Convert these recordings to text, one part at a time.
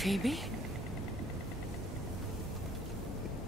Phoibe?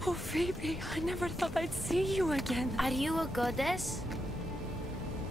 Oh, Phoibe, I never thought I'd see you again. Are you a goddess?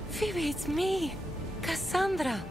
Phoibe, it's me, Kassandra.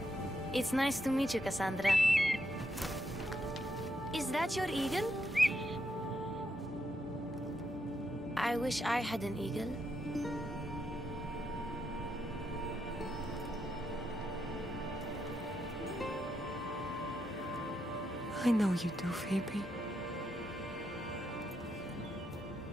It's nice to meet you, Kassandra. Is that your eagle? I wish I had an eagle. I know you do, Phoibe.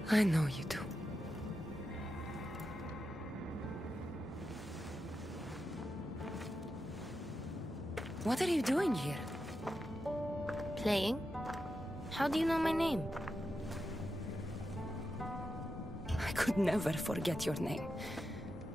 I know you do. What are you doing here? Playing? How do you know my name? I could never forget your name.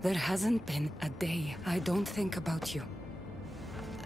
There hasn't been a day I don't think about you.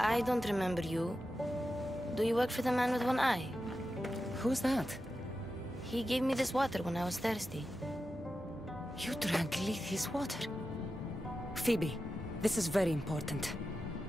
I don't remember you. Do you work for the man with one eye? Who's that? He gave me this water when I was thirsty. You drank Lethe's water. Phoibe, this is very important.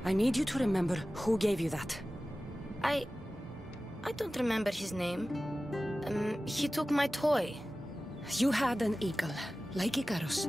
I need you to remember who gave you that. I... I don't remember his name. Um, he took my toy. You had an eagle, like Icarus.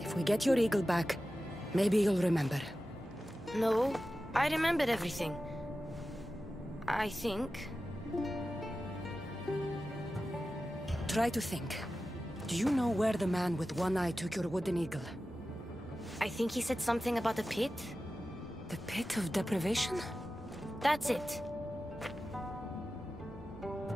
If we get your eagle back, maybe you'll remember. No, I remember everything. I think. Try to think. Do you know where the man with one eye took your wooden eagle? I think he said something about a pit. The pit of deprivation? That's it.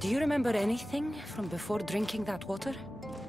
Do you remember anything from before drinking that water?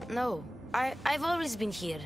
No, I, I've always been here.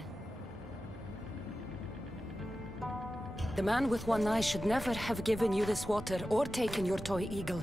The man with one eye should never have given you this water or taken your toy eagle.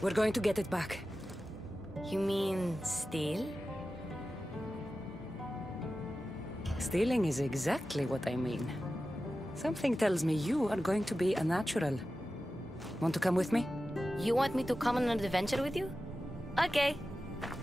We're going to get it back. You mean steal? Stealing is exactly what I mean. Something tells me you are going to be a natural. Want to come with me? You want me to come on an adventure with you? Okay.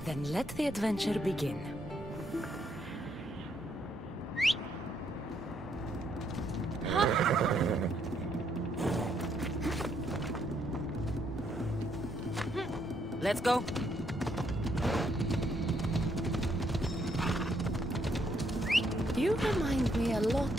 Then let the adventure begin.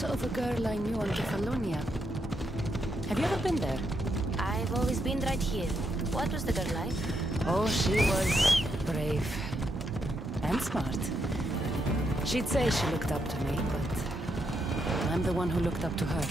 Of a girl I knew on Kephallonia. Have you ever been there? I've always been right here. What was the girl like? Oh, she was brave. And smart. She'd say she looked up to me, but I'm the one who looked up to her.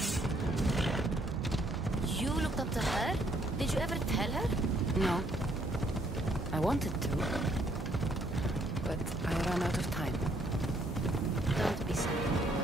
You looked up to her? Did you ever tell her? No. I wanted to. But I ran out of time. Don't be sorry.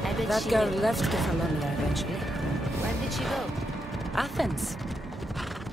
I bet That she girl knew. left Kephallonia eventually. Where did she go? Athens.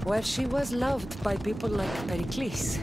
Where she was loved by people like Pericles.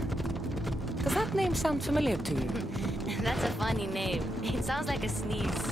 Does that name sound familiar to you? That's a funny name. It sounds like a sneeze.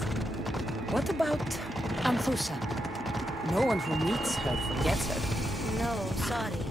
What about Anthusa? No one who meets her forgets her. No, sorry.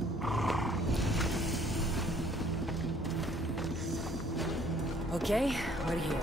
Okay, we're here.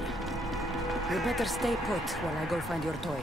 You better stay put while I go find your toy.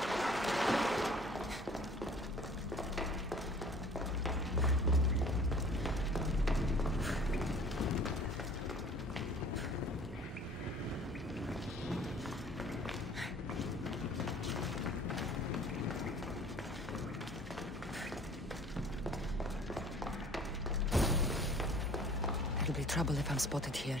Trouble if I'm spotted here.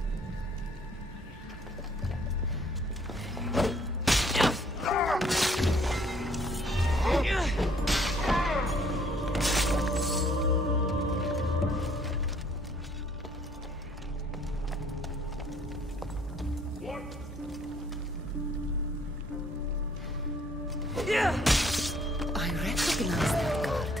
Glanced guard.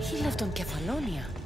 He lived on Kefalonia.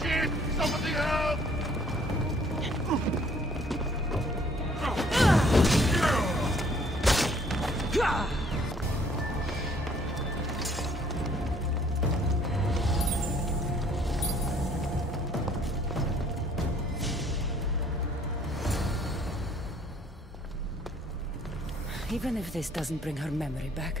Even if this doesn't bring her memory back,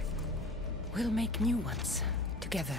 we'll make new ones together.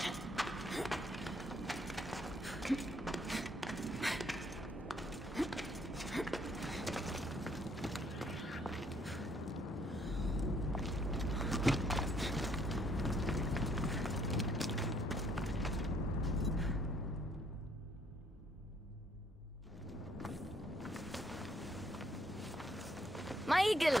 Eagle!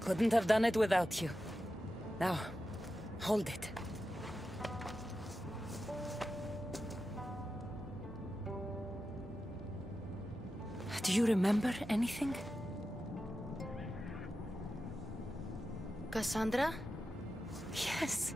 Couldn't have done it without you. Now, hold it. Do you remember anything? Kassandra? Yes,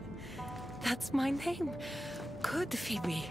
that's my name. Good, Phoibe.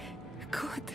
Good.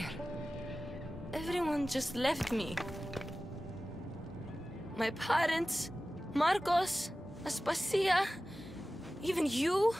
Here. Everyone just left me. My parents, Markos, Aspasia, even you.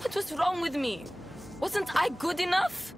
What was wrong with me? Wasn't I good enough?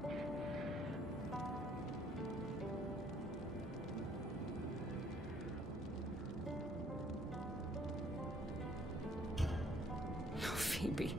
No, Phoibe,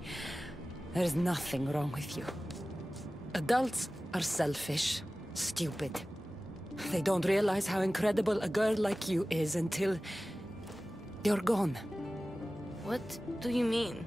there's nothing wrong with you. Adults are selfish, stupid. They don't realize how incredible a girl like you is until you're gone. What do you mean?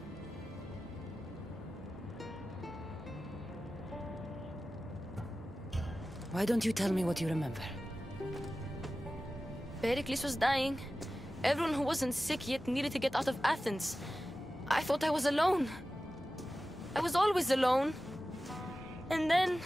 Why don't you tell me what you remember? Pericles was dying. Everyone who wasn't sick yet needed to get out of Athens. I thought I was alone. I was always alone. And then...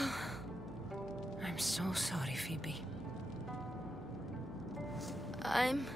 I'm so sorry, Phoibe. I'm...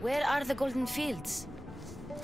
Where are the Golden Fields?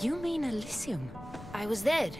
You mean Elysium? I was there.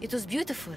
It was beautiful.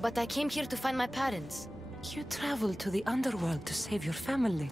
But I came here to find my parents. You traveled to the underworld to save your family.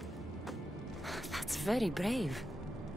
That's very brave.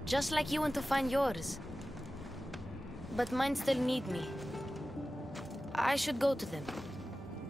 Just like you went to find yours. But mine still need me. I should go to them.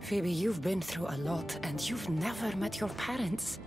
Phoibe, you've been through a lot, and you've never met your parents.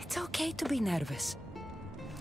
It's okay to be nervous.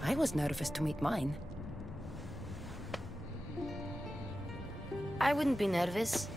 I was nervous to meet mine. I wouldn't be nervous.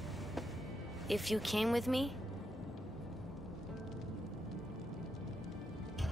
If you came with me.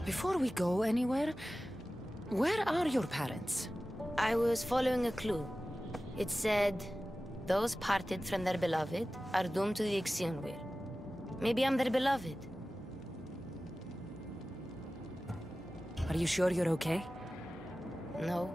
Before we go anywhere, where are your parents? I was following a clue. It said, those parted from their beloved are doomed to the Ixion Wheel. Maybe I'm their beloved. Are you sure you're okay? No.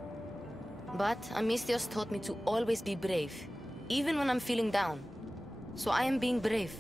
But Amistios taught me to always be brave, even when I'm feeling down. So I am being brave.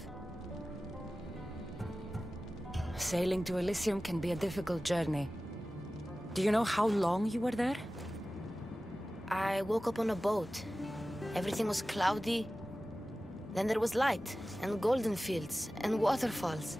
Sailing to Elysium can be a difficult journey. Do you know how long you were there? I woke up on a boat. Everything was cloudy. Then there was light, and golden fields, and waterfalls.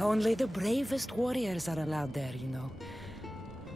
Only the bravest warriors are allowed there, you know.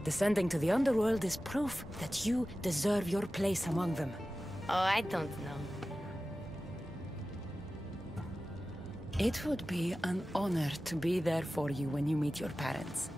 Descending to the underworld is proof that you deserve your place among them. Oh, I don't know. It would be an honor to be there for you when you meet your parents.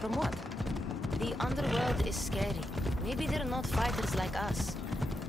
From what? The underworld is scary. Maybe they're not fighters like us.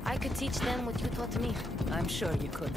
I could teach them what you taught me. I'm sure you could.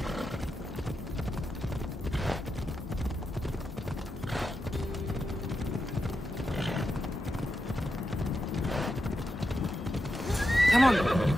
Come on.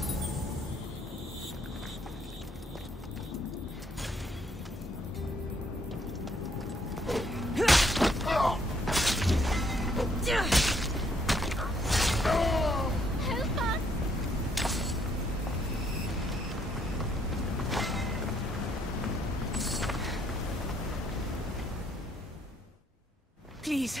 Please,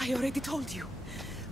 I already told you.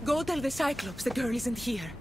Go tell the Cyclops the girl isn't here,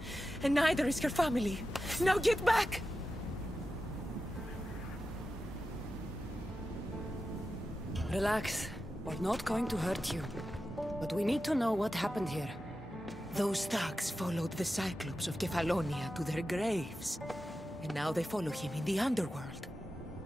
and neither is her family. Now get back! Relax. We're not going to hurt you. But we need to know what happened here. Those thugs followed the Cyclops of Kephallonia to their graves. And now they follow him in the underworld.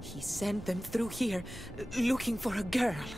He sent them through here, looking for a girl.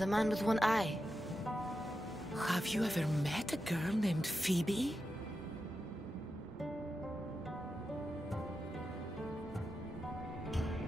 The man with one eye. Have you ever met a girl named Phoibe?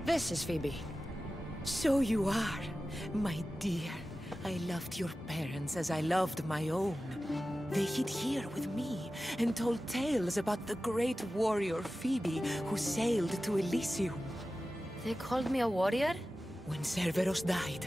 This is Phoibe. So you are, my dear. I loved your parents as I loved my own. They hid here with me and told tales about the great warrior Phoibe who sailed to Elysium. They called me a warrior? When Cerberus died,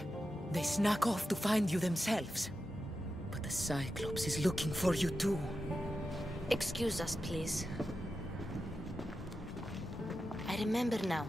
they snuck off to find you themselves. But the Cyclops is looking for you too. Excuse us, please. I remember now.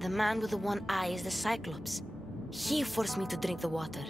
The man with the one eye is the Cyclops. He forced me to drink the water.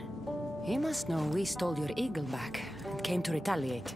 He must know we stole your eagle back and came to retaliate.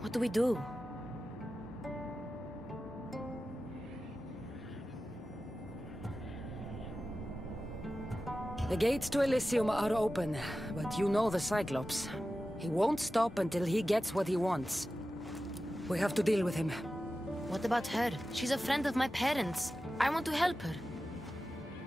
What do we do? The gates to Elysium are open, but you know the Cyclops. He won't stop until he gets what he wants. We have to deal with him. What about her? She's a friend of my parents. I want to help her.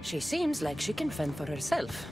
She seems like she can fend for herself.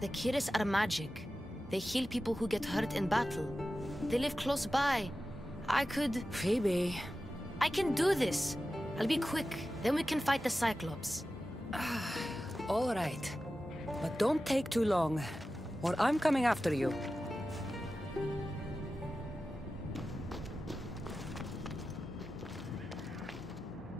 The Keres are magic. They heal people who get hurt in battle. They live close by. I could... Phoibe... I can do this. I'll be quick. Then we can fight the Cyclops. All right. But don't take too long, or I'm coming after you.